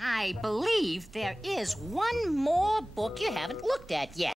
I believe there is one more book you haven't looked at yet.